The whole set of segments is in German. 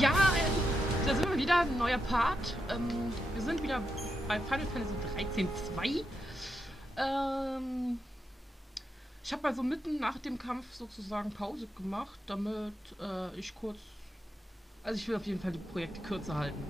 Ja, äh, da sind wir wieder, ein neuer Part. Ähm, wir sind wieder bei Final Fantasy 13 2. Ähm, ich habe also mitten nach dem Kampf sozusagen Pause gemacht, damit äh, ich kurz... Also ich will auf jeden Fall die Projekte kürzer halten.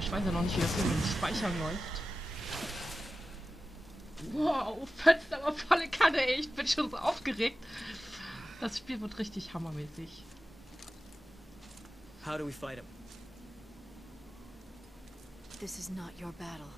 Ich weiß ja noch nicht, wie das mit dem Speichern läuft. Wow, fetzt aber volle Kanne, ey. Ich bin schon so aufgeregt. Das Spiel wird richtig hammermäßig. How do we fight him? This is not your battle.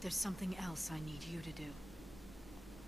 There's something else I need you to do.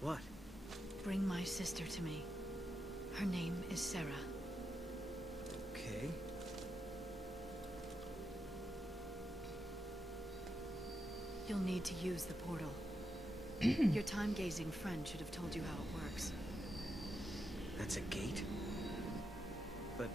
What? Bring my sister to me. Her name is Sarah. Okay. You'll need to use the portal. Your time-gazing friend should have told you how it works. That's a gate? But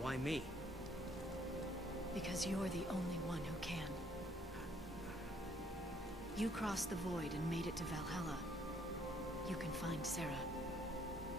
why me? Because you're the only one who can. You crossed the void and made it to Valhalla. You can find Sarah.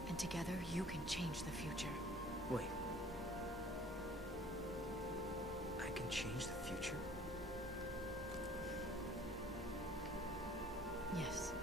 And together, you can change the future. Wait. I can change the future? Yes.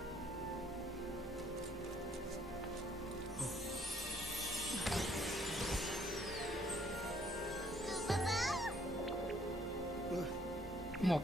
Mock.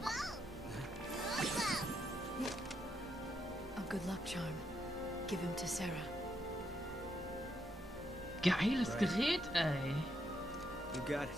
A good luck charm. Give him to Sarah. Geiles Gerät, ey. You got it.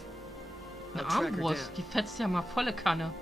Eine Armbrust, die fetzt ja mal volle Kanne.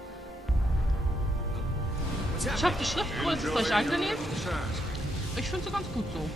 Ich hab die Schriftgröße, ist euch angenehm? Ich finde sie ganz gut so.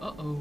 Oh oh.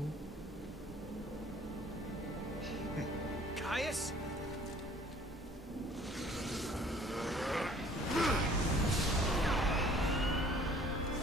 Caius?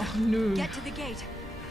Ach nö. Get to the gate.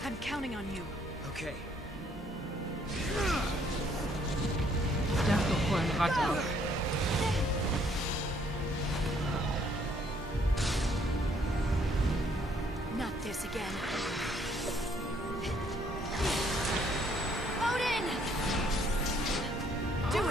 I'm counting on you. Okay. Der hat doch voll ein Rad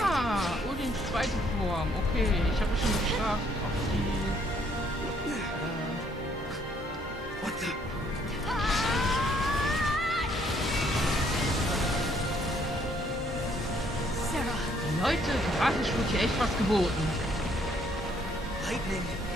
Ah, Odins zweite Form. Okay, ich habe schon gefragt, ob die... Äh, What the? Sarah, Leute, grafisch wird hier echt was geboten. Lightning.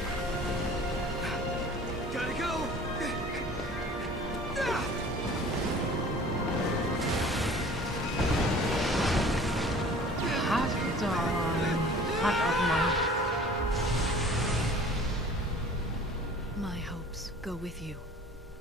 Go with you,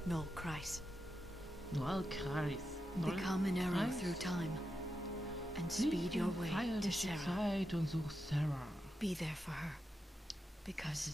Noel Kreis. Noel Kreis. Become an arrow through time and speed your way to Sarah. Und such Sarah. Be there for her. Because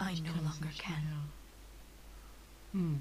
I no longer can. Hm.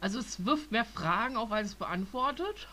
Also es wirft mehr Fragen auf, als es beantwortet.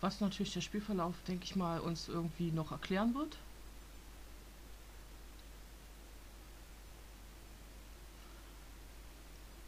Was natürlich der Spielverlauf, denke ich mal, uns irgendwie noch erklären wird.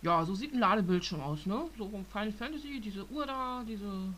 Ja, so sieht ein Ladebildschirm aus, ne? So vom Final Fantasy, diese Uhr da, diese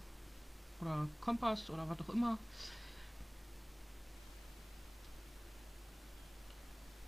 oder Kompass oder was auch immer.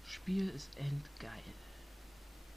Spiel ist endgeil.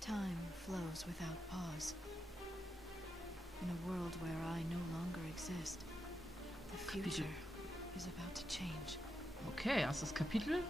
time flows without pause. In a world where I no longer exist, the future is about to change. Okay, erstes Kapitel.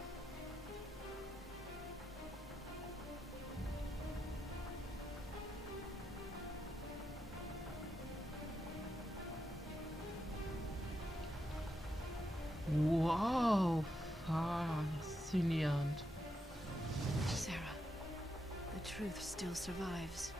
Survives,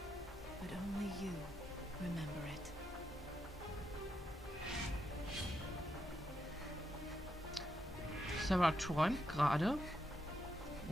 but only you remember it. Sarah träumt gerade.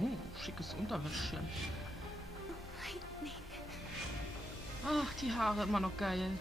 Oh, schickes Unterwäschchen. Ach, die Haare immer noch geil.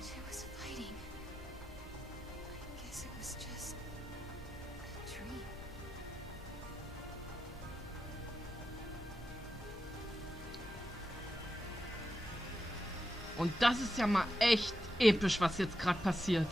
Und das ist ja mal echt episch, was jetzt gerade passiert.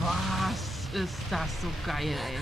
Was ist das so geil, ey.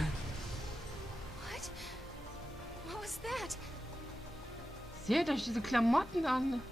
Seht euch diese Klamotten an.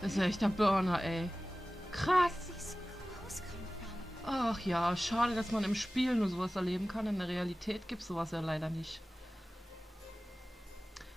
Das ist ja echt der Burner, ey. Krass. Ach ja, schade, dass man im Spiel nur sowas erleben kann. In der Realität gibt es sowas ja leider nicht.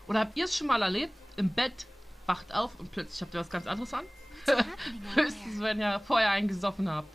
Oder habt ihr es schon mal erlebt? Im Bett wacht auf und plötzlich habt ihr was ganz anderes an? Höchstens, wenn ihr vorher einen gesoffen habt.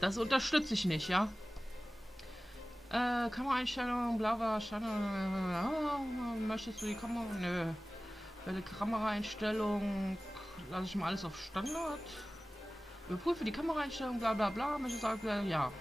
Das unterstütze ich nicht, ja? Äh, Kameraeinstellungen, bla bla, ah, möchtest du die Kamera? Nö. Wähle Kameraeinstellung, lasse ich mal alles auf Standard. Überprüfe die Kameraeinstellung, bla bla bla, möchte sagen, äh, ja.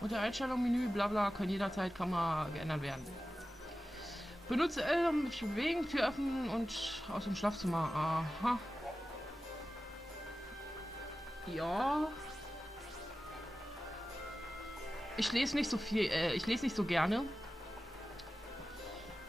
Unter Einstellung Menü, bla bla, kann jederzeit Kamera geändert werden. Benutze L, um mich bewegen, Tür öffnen und aus dem Schlafzimmer. Aha. Ja. Ich lese nicht so viel, äh, ich lese nicht so gerne.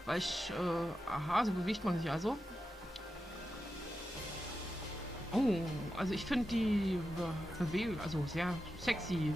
Weil ich, äh, aha, so bewegt man sich also. Oh, also ich finde die Be Bewegung, also sehr sexy.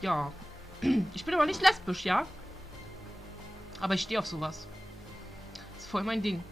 Ja. Ich bin aber nicht lesbisch, ja? Aber ich stehe auf sowas. ist voll mein Ding.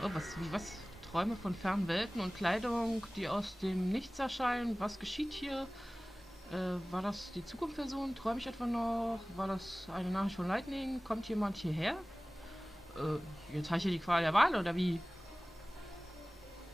Oh, was, wie, was? Träume von fernen Welten und Kleidung, die aus dem Nichts erscheinen. Was geschieht hier? Äh, war das die Zukunftsversion? Träume ich etwa noch? War das eine Nachricht von Lightning? Kommt jemand hierher? Äh, jetzt habe ich hier die Qual der Wahl, oder wie?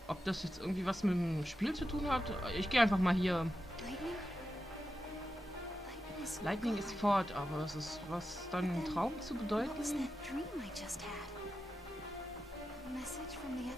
Ob das jetzt irgendwie was mit dem Spiel zu tun hat? Ich gehe einfach mal hier. Lightning? Lightning is Lightning ist fort, aber es ist was dann ein Traum zu was bedeuten?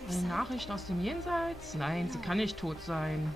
Eine? Nachricht aus dem Jenseits? Nein, sie kann nicht tot sein.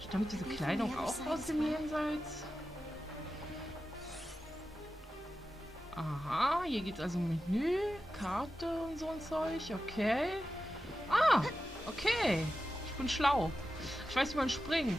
Stammt diese Kleidung auch aus dem Jenseits? Aha, hier geht's also um Menü, Karte und so ein Zeug. Okay. Ah, okay. Ich bin schlau. Ich weiß, wie man springt.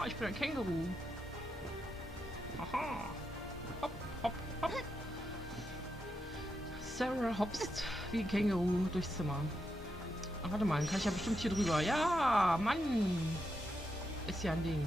Ah, ich bin ein Känguru. Aha. Hopp, hopp, hopp. Sarah hopst wie ein Känguru durchs Zimmer. Ah, warte mal, kann ich ja bestimmt hier drüber. Ja, Mann. Ist ja ein Ding.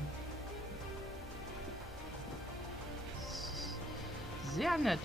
Sehr nett.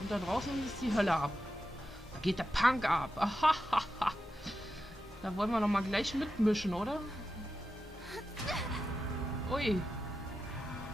Und da draußen ist die Hölle ab. Da geht der Punk ab. Ahahaha. Da wollen wir noch mal gleich mitmischen, oder? Ui.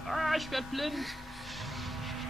Ah, ich werd blind.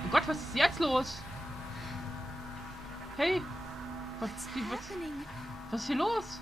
Oh Gott, was ist jetzt los? Hey. Was, die, was, was ist hier los?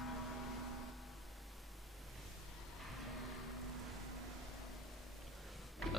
Äh.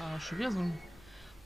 Ah, schon wieder so ein.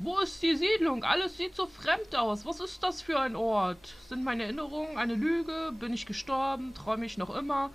Wo ist die Siedlung? Alles sieht so fremd aus. Was ist das für ein Ort? Sind meine Erinnerungen eine Lüge? Bin ich gestorben? Träume ich noch immer?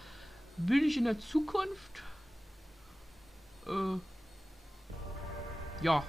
Bin ich in der Zukunft? Äh. Ja.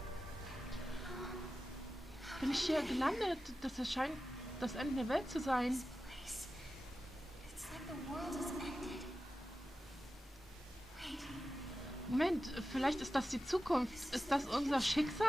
Bin ich hier gelandet? Das erscheint das Ende der Welt zu sein. Moment, vielleicht ist das die Zukunft. Ist das unser Schicksal?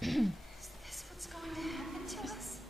is this what's going to happen to us?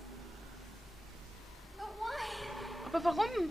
But why? Aber warum?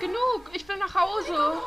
Genug, ich will nach Hause.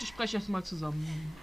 Home. Und ich spreche jetzt mal zusammen.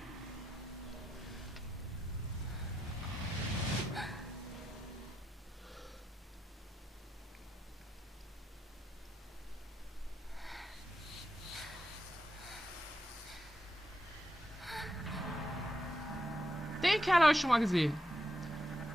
Den Kerl habe ich schon mal gesehen.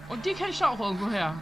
Und die kenne ich auch irgendwo her.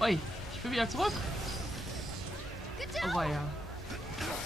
Ui, ich bin wieder zurück. Oh job. weia.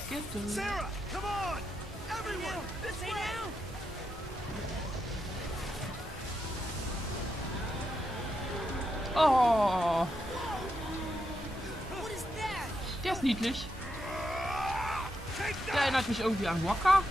Bitte. Sarah, come on! Everyone, this way! Oh, der ist niedlich. Der erinnert mich irgendwie an Walker.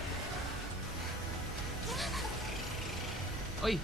Ui,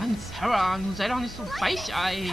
Mann, Sarah, nun sei doch nicht so Weichei.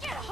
Get a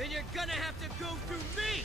Then you're gonna have to go through me!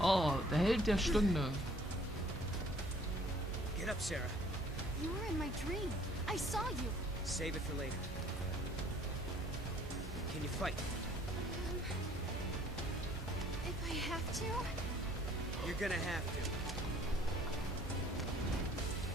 Oh, der Held der Stunde. Get up, Sarah. You were in my dream. I saw you. Save it for later. Can you fight? If I have to. You're gonna have to.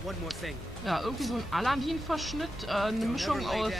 One more thing. Ja, irgendwie so ein Aladdin-Verschnitt. Äh, eine Mischung aus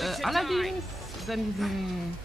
äh. Aladdins, dann diesen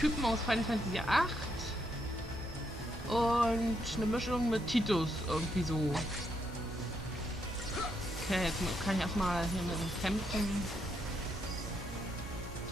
Typen aus Final Fantasy VIII und eine Mischung mit Titus irgendwie so. Okay, jetzt kann ich erstmal hier mit dem Kämpfen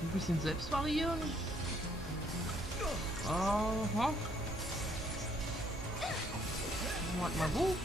so ein bisschen selbst variieren. Aha. Warte mal, wo?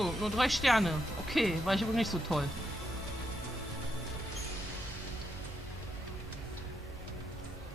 Oh, nur drei Sterne. Okay, war ich aber nicht so toll.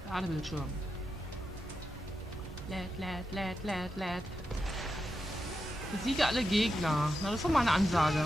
Ladebildschirm. Lädt, lädt, lädt, lädt, lädt. Besiege alle Gegner. Na, das ist doch mal eine Ansage.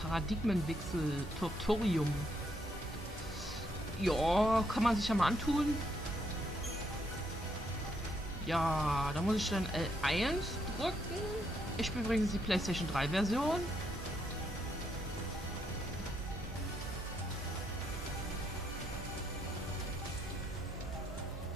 Paradigmenwechsel, Tortorium. Ja, kann man sich ja mal antun. Ja, da muss ich dann L1 drücken. Ich spiele übrigens die PlayStation 3 Version.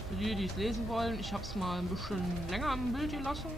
Für die, die es lesen wollen, ich habe es mal ein bisschen länger im Bild gelassen.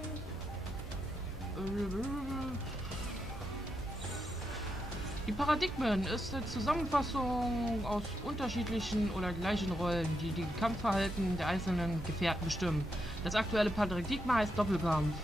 Die Paradigmen ist eine Zusammenfassung aus unterschiedlichen oder gleichen Rollen, die die Kampfverhalten der einzelnen Gefährten bestimmen. Das aktuelle Paradigma heißt Doppelkampf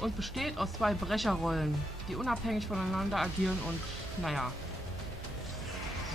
und besteht aus zwei Brecherrollen, die unabhängig voneinander agieren und naja.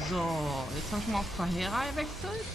So, jetzt habe ich mal auf Verheera gewechselt.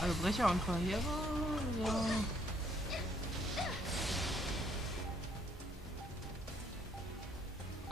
Also Brecher und Verheera, ja.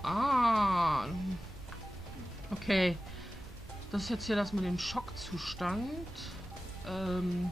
Ah. Okay. Das ist jetzt hier das mit dem Schockzustand. Ähm,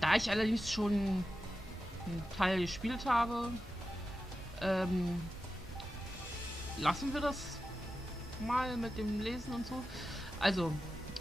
da ich allerdings schon einen Teil gespielt habe, ähm, lassen wir das mal mit dem Lesen und so. Also,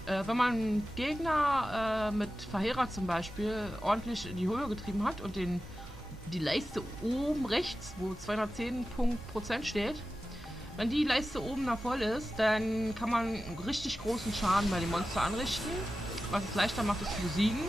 äh, wenn man Gegner äh, mit Verheerer zum Beispiel ordentlich in die Höhe getrieben hat und den die Leiste oben rechts, wo 210 Punkt Prozent steht, wenn die Leiste oben noch voll ist, dann kann man richtig großen Schaden bei dem Monster anrichten, was es leichter macht, es zu besiegen.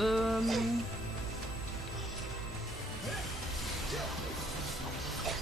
Ähm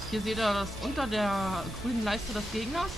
Hier seht ihr das unter der grünen Leiste des Gegners.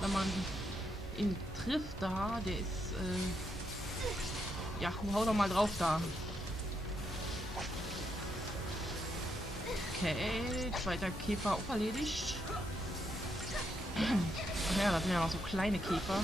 Wenn man ihn trifft da, der ist äh ja, hau doch mal drauf da. Okay, zweiter Käfer auch erledigt. Ach ja, das sind ja noch so kleine Käfer.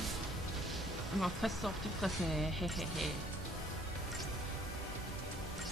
Immer fest auf die Fresse. Hehehe.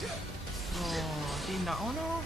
so, den da auch noch.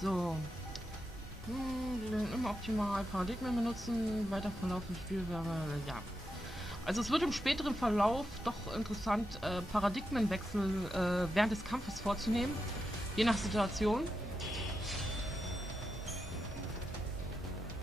So. Hm, immer optimal Paradigmen benutzen. Weiter Verlauf im Spiel ja. Also es wird im späteren Verlauf doch interessant, äh, Paradigmenwechsel äh, während des Kampfes vorzunehmen. Je nach Situation.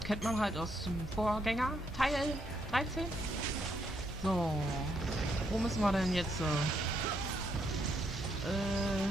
Kennt man halt aus dem Vorgänger Teil 13. So. Wo müssen wir denn jetzt? Äh, äh.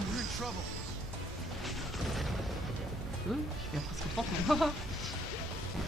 Hm, Ich wäre fast getroffen.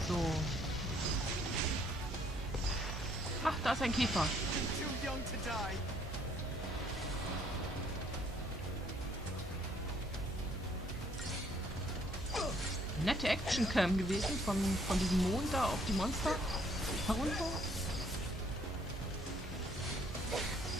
so. Ach, da ist ein Käfer. Nette Actioncam gewesen von, von diesem Mond da auf die Monster. herunter.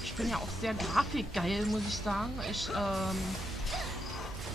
Ich bin ja auch sehr grafikgeil, muss ich sagen. Ich, ähm,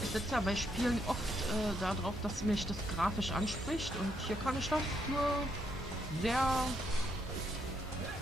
ich setze ja bei Spielen oft äh, darauf, dass mich das grafisch anspricht. Und hier kann ich das äh, sehr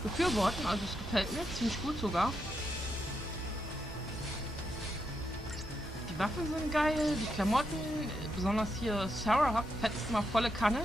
befürworten. Also es gefällt mir ziemlich gut sogar. Waffen sind geil, die Klamotten, besonders hier Sarah fetzt mal volle Kanne.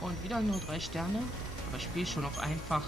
Und wieder nur drei Sterne. Aber ich spiele schon auf einfach.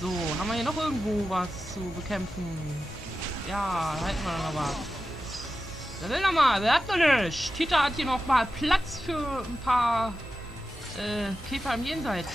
So, haben wir hier noch irgendwo was zu bekämpfen? Ja, halten wir noch was. Wer will noch mal? Wer hat noch nicht? Tita hat hier noch mal Platz für ein paar äh, Käfer im Jenseits.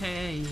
Okay.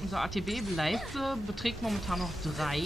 Unser ATB bleibt, beträgt momentan noch drei.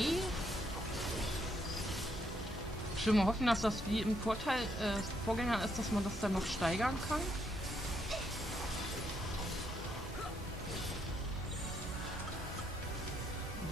Ich will mal hoffen, dass das wie im Vorteil, äh, Vorgänger ist, dass man das dann noch steigern kann.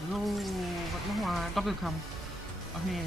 So, was machen wir? Doppelkampf. Ach nee.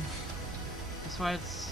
Das war jetzt...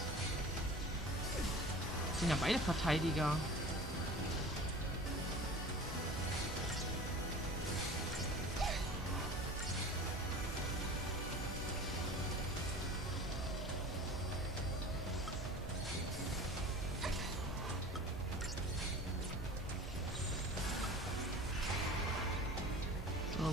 Das sind ja beide Verteidiger.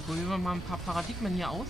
Probieren wir mal ein paar Paradigmen hier aus.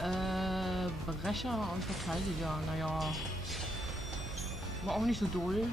Äh, Brecher und Verteidiger, naja. War auch nicht so doll.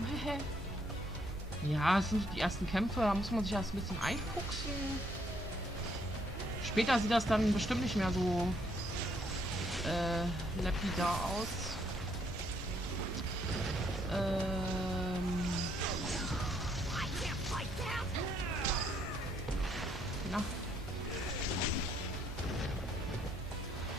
ja, es sind die ersten Kämpfe, da muss man sich erst ein bisschen einfuchsen. Später sieht das dann bestimmt nicht mehr so äh, lapidar aus.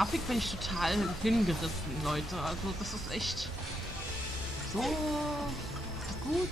Grafik bin ich total hingerissen, Leute. Also das ist echt so gut.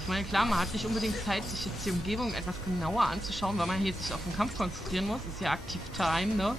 Ich meine, klar, man hat nicht unbedingt Zeit, sich jetzt die Umgebung etwas genauer anzuschauen, weil man hier sich auf den Kampf konzentrieren muss. Ist ja aktiv Time, ne?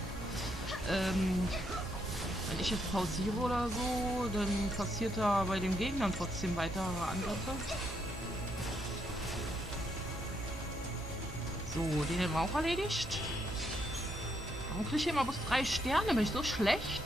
Ähm, wenn ich jetzt pausiere oder so, dann passiert da bei den Gegnern trotzdem weitere Angriffe. So, den haben wir auch erledigt. Warum kriege ich hier immer bloß drei Sterne? Bin ich so schlecht?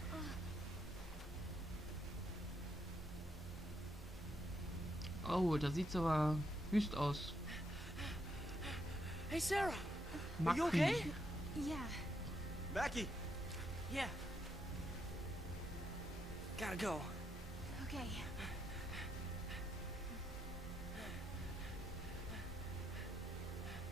Oh, da sieht's aber wüst aus. Hey, Sarah. Are you Mackie. okay? Yeah. Mackie. Yeah. Gotta go. Okay.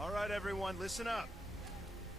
All right, everyone, listen up.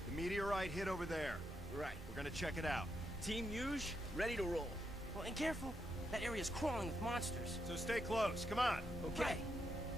The meteorite hit over there. Right. We're gonna check it out. Team Yuge, ready to roll. Well, and careful. That area's crawling with monsters. So stay close. Come on. Okay.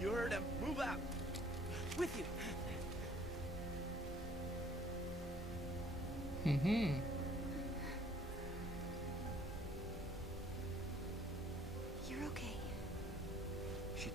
You heard him. Move out. With you. Mhm.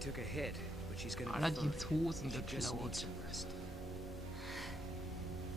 Took a hit, but she's gonna be Allerdings fine. Hosen She just geklaut. needs some rest.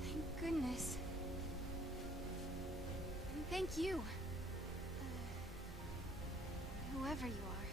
Thank goodness. And thank you. Uh, whoever you are.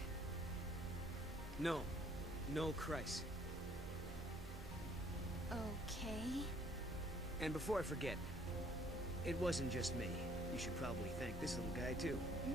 No, no Christ. Okay. And before I forget, it wasn't just me. You should probably thank this little guy too. Wow.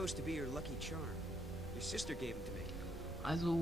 Supposed to be your lucky charm. Your sister gave him to me. Also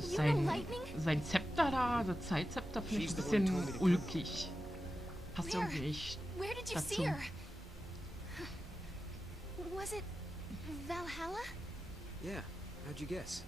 sein, sein Zepter da, das Zeitzepter finde ich She's ein bisschen ulkig. Passt Where? irgendwie nicht. Where did you Dazu. see her? Was it Valhalla? Yeah, how'd you guess?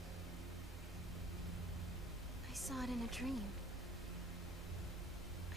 I saw it in a dream.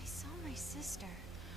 I saw my sister.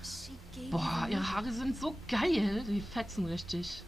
She gave Boah, ihre Haare sind so geil. Die fetzen richtig.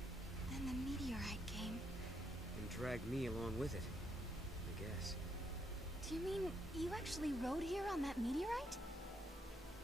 Then the. And dragged me along with it. I guess. Do you mean you actually rode here on that meteorite?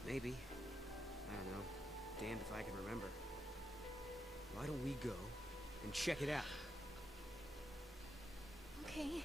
Maybe. I don't know. Damned if I can remember. Why don't we go and check it out? Okay.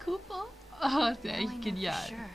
Cooper? Oh, ist ja Now I echt know for genial. Sure.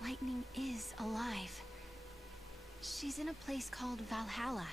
Lightning is alive. She's in a place called Valhalla.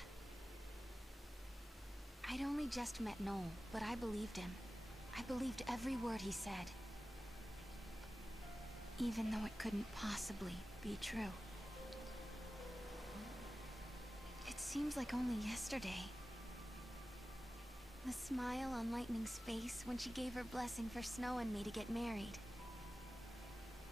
I'd only just met Noel, but I believed him. I believed every word he said. Even though it couldn't possibly be true. It seems like only yesterday. The smile on Lightning's face when she gave her blessing for Snow and me to get married.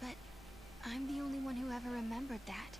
But I'm the only one who ever remembered that.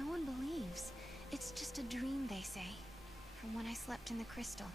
No one believes. It's just a dream, they say. From when I slept in the crystal.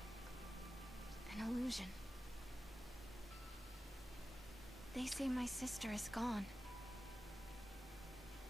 An illusion. They say my sister is gone.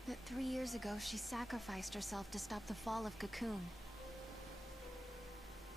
That three years ago she sacrificed herself to stop the fall of Cocoon.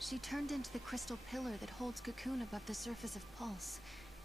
She turned into the crystal pillar that holds Cocoon above the surface of Pulse,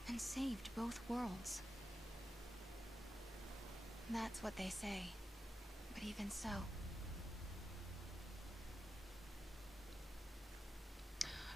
and saved both worlds. That's what they say. But even so,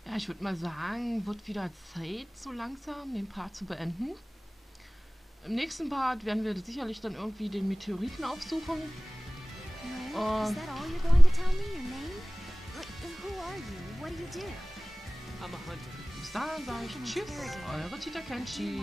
Ja, ich würde mal sagen, wird wieder Zeit, so langsam den Part zu beenden. Im nächsten Part werden wir sicherlich dann irgendwie den Meteoriten aufsuchen. No? Uh. Bis dahin sage ich Tschüss, eure Tita Kenshi.